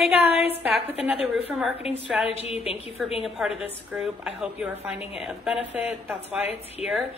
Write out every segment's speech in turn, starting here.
Hey guys, back with another roofer marketing strategy. Thank you for being a part of this group. I hope you are finding it of benefit. That's why it's here.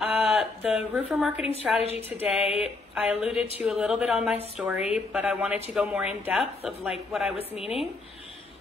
Uh, the roofer marketing strategy today, I alluded to a little bit on my story, but I wanted to go more in depth of like what I was meaning.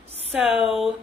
So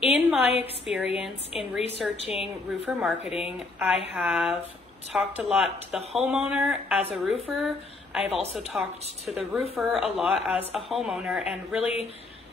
in my experience in researching roofer marketing, I have talked a lot to the homeowner as a roofer. I have also talked to the roofer a lot as a homeowner and really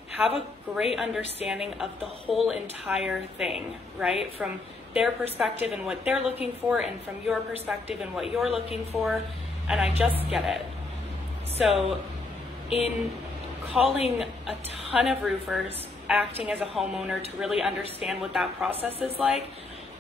have a great understanding of the whole entire thing, right? From their perspective and what they're looking for, and from your perspective and what you're looking for, and I just get it. So, in calling a ton of roofers, acting as a homeowner to really understand what that process is like,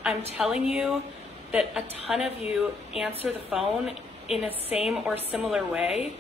I'm telling you that a ton of you answer the phone in a same or similar way.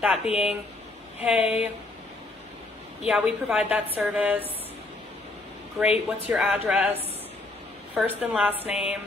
That being, hey, yeah, we provide that service. Great, what's your address? First and last name.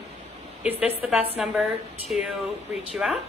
Is this the best number to reach you at?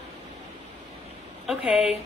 Okay,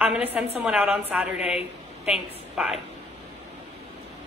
I'm gonna send someone out on Saturday. Thanks, bye.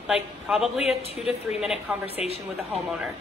Like probably a two to three minute conversation with a homeowner.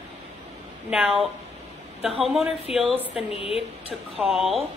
Now, the homeowner feels the need to call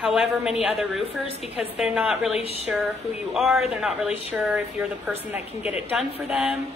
however many other roofers because they're not really sure who you are. They're not really sure if you're the person that can get it done for them.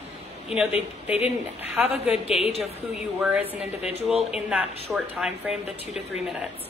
You know, they, they didn't have a good gauge of who you were as an individual in that short time frame, the two to three minutes.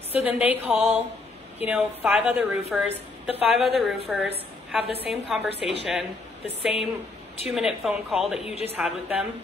So then they call, you know, five other roofers. The five other roofers have the same conversation, the same two minute phone call that you just had with them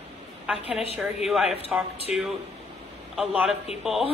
I can assure you I have talked to a lot of people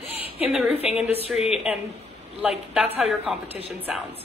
in the roofing industry and like that's how your competition sounds.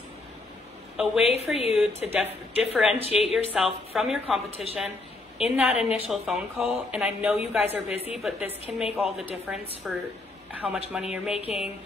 A way for you to differentiate yourself from your competition in that initial phone call, and I know you guys are busy, but this can make all the difference for how much money you're making,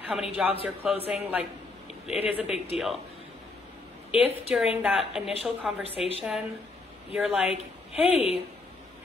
how many jobs you're closing, like it is a big deal. If during that initial conversation, you're like, hey,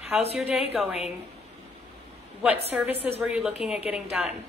How's your day going? What services were you looking at getting done?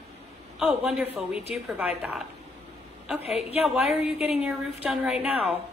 Oh, wonderful, we do provide that. Okay, yeah, why are you getting your roof done right now?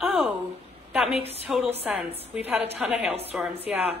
Oh, that makes total sense. We've had a ton of hailstorms, yeah.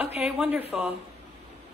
Okay, wonderful.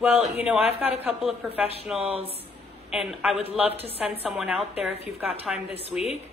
Well, you know, I've got a couple of professionals and I would love to send someone out there if you've got time this week.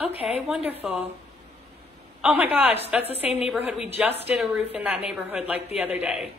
Okay, wonderful. Oh my gosh, that's the same neighborhood. We just did a roof in that neighborhood like the other day.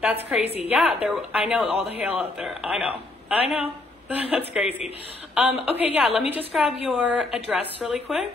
That's crazy. Yeah, there. I know all the hail out there. I know. I know. that's crazy. Um, okay, yeah, let me just grab your address really quick.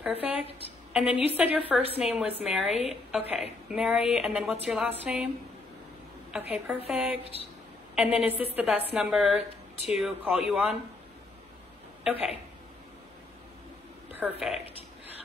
Perfect. And then you said your first name was Mary. Okay, Mary, and then what's your last name? Okay, perfect. And then is this the best number to call you on? Okay. Perfect.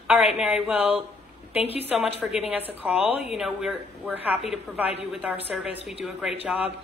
All right, Mary. Well, thank you so much for giving us a call. You know, we're we're happy to provide you with our service. We do a great job.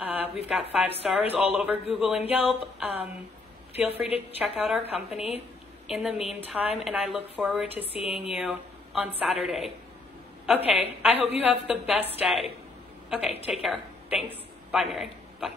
Uh, we've got five stars all over Google and Yelp. Um, feel free to check out our company in the meantime, and I look forward to seeing you on Saturday. Okay, I hope you have the best day. Okay, take care. Thanks. Bye, Mary. Bye.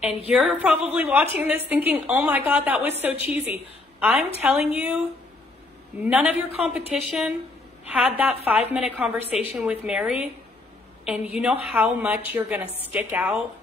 And you're probably watching this thinking, oh my God, that was so cheesy. I'm telling you, none of your competition had that five minute conversation with Mary, and you know how much you're gonna stick out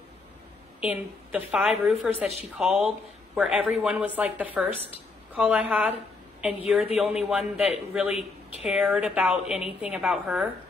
in the five roofers that she called, where everyone was like the first call I had, and you're the only one that really cared about anything about her.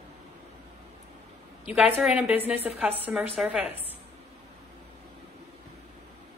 You guys are in a business of customer service.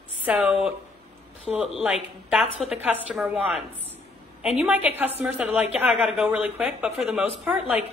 So like that's what the customer wants. And you might get customers that are like, yeah, I got to go really quick. But for the most part, like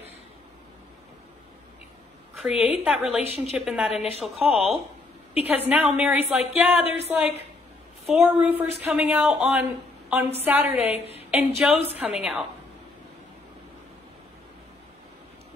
create that relationship in that initial call because now Mary's like, yeah, there's like four roofers coming out on on Saturday and Joe's coming out.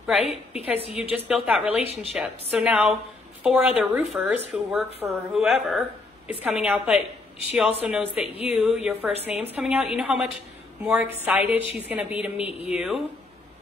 Right? Because you just built that relationship. So now four other roofers who work for whoever is coming out, but she also knows that you, your first name's coming out. You know how much more excited she's to be to meet you,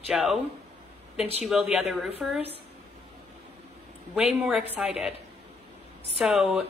Joe, than she will the other roofers? Way more excited. So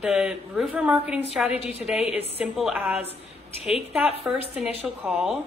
The roofer marketing strategy today is simple as take that first initial call.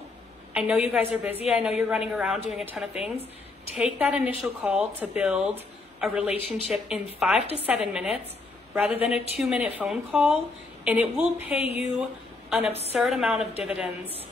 I know you guys are busy. I know you're running around doing a ton of things. Take that initial call to build a relationship in five to seven minutes rather than a two minute phone call, and it will pay you an absurd amount of dividends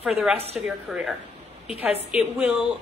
for the rest of your career because it will,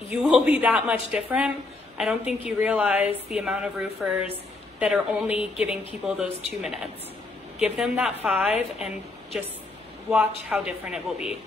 you will be that much different. I don't think you realize the amount of roofers that are only giving people those two minutes. Give them that five and just watch how different it will be.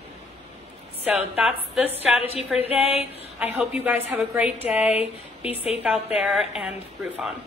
So that's the strategy for today. I hope you guys have a great day. Be safe out there and roof on.